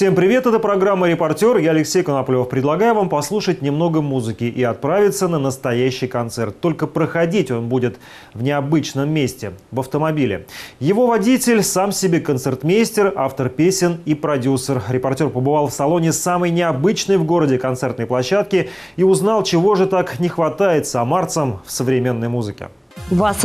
Всем привет, это программа «Репортер». Я Алексей Коноплев. Предлагаю вам послушать немного музыки и отправиться на настоящий концерт. Только проходить он будет в необычном месте, в автомобиле. Его водитель сам себе концертмейстер, автор песен и продюсер. Репортер побывал в салоне самой необычной в городе концертной площадки и узнал, чего же так не хватает самарцам в современной музыке. Вас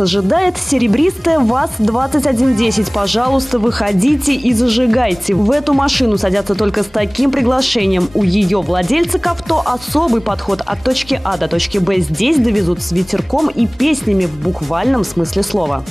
ожидает серебристая ВАЗ-2110. Пожалуйста, выходите и зажигайте. В эту машину садятся только с таким приглашением. У ее владельца к авто особый подход от точки А до точки Б. Здесь довезут с ветерком и песнями в буквальном смысле слова.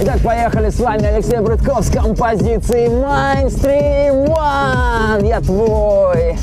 Итак, поехали с вами Алексей Брытков с композицией Mainstream One. Я твой.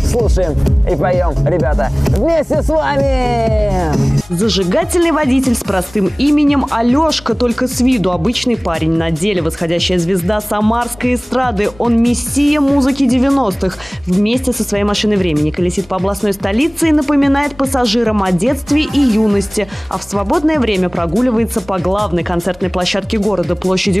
Слушаем и поем, ребята, вместе с вами. Зажигательный водитель с простым именем Алешка, только с виду обычный парень. На деле восходящая звезда самарской эстрады. Он мессия музыки 90-х. Вместе со своей машиной времени колесит по областной столице и напоминает пассажирам о детстве и юности. А в свободное время прогуливается по главной концертной площадке города, площади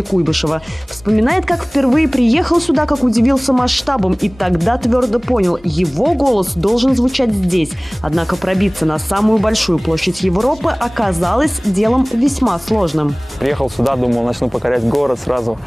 Куйбышева. Вспоминает, как впервые приехал сюда, как удивился масштабом. И тогда твердо понял, его голос должен звучать здесь. Однако пробиться на самую большую площадь Европы оказалось делом весьма сложным. Приехал сюда, думал, начну покорять город сразу.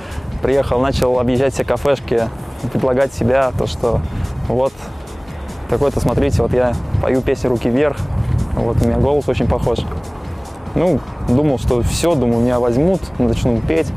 Приехал, начал объезжать все кафешки, предлагать себя, то, что вот такой-то, смотрите, вот я пою песню «Руки вверх», вот у меня голос очень похож. Ну, думал, что все, думаю, меня возьмут, начну петь.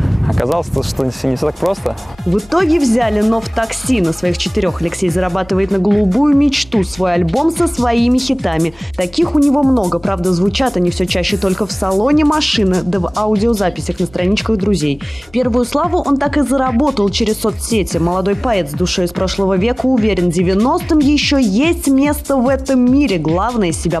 Оказалось, что не все так просто. В итоге взяли, но в такси на своих четырех Алексей зарабатывает на голубую мечту свой альбом со своими хитами. Таких у него много, правда, звучат они все чаще только в салоне машины, да в аудиозаписях на страничках друзей. Первую славу он так и заработал через соцсети. Молодой поэт с душой из прошлого века уверен, 90-м еще есть место в этом мире. Главное себя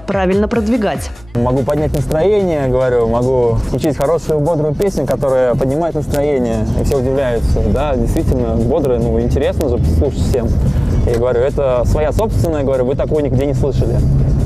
правильно продвигать. Могу поднять настроение, говорю, могу включить хорошую бодрую песню, которая поднимает настроение, и все удивляются. Да, действительно, бодрая, ну, интересно же послушать всем. И говорю, это своя собственная, говорю, вы такого нигде не слышали.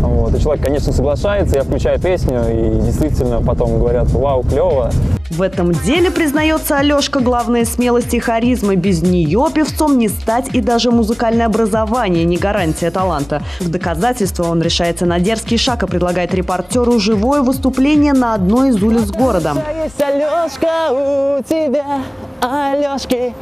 Вот. И человек, конечно, соглашается, я включаю песню, и действительно потом говорят, вау, клево. В этом деле, признается Алешка, главная смелость и харизма. Без нее певцом не стать и даже музыкальное образование не гарантия таланта. В доказательство он решается на дерзкий шаг и предлагает репортеру живое выступление на одной из улиц города. Есть Алешка у тебя, Алешки,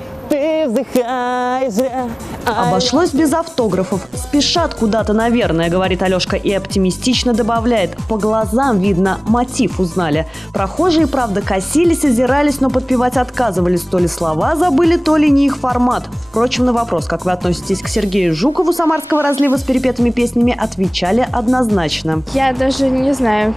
ты вздыхай зря. Обошлось без автографов. Спешат куда-то, наверное, говорит Алешка и оптимистично добавляет. По глазам видно, мотив узнали. Прохожие, правда, косились, озирались, но подпевать отказывались. То ли слова забыли, то ли не их формат. Впрочем, на вопрос, как вы относитесь к Сергею Жукову самарского разлива с перепетыми песнями, отвечали однозначно. Я даже не знаю.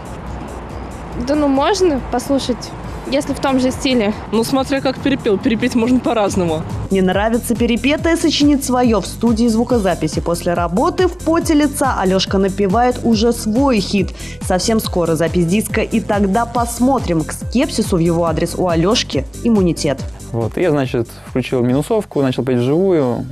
Да ну можно послушать, если в том же стиле. Ну, смотря как перепел. Перепеть можно по-разному. Не нравится перепетое, сочинит свое в студии звукозаписи. После работы в поте лица Алешка напевает уже свой хит. Совсем скоро запись диска, и тогда посмотрим. К скепсису в его адрес у Алешки иммунитет. Вот, я, значит, включил минусовку, начал петь вживую.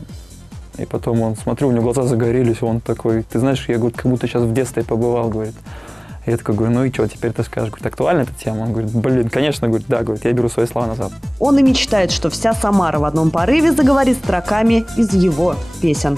И потом он, смотрю, у него глаза загорелись, он такой, ты знаешь, я говорю, как будто сейчас в детстве побывал, говорит. Я такой говорю, ну и что, теперь ты скажешь, говорит, актуальна эта тема? Он говорит, блин, конечно, говорит, да, говорит, я беру свои слова назад. Он и мечтает, что вся Самара в одном порыве заговорит строками из его песен.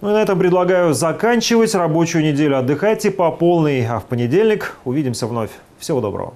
Ну и на этом предлагаю заканчивать рабочую неделю. Отдыхайте по полной, а в понедельник увидимся вновь. Всего доброго.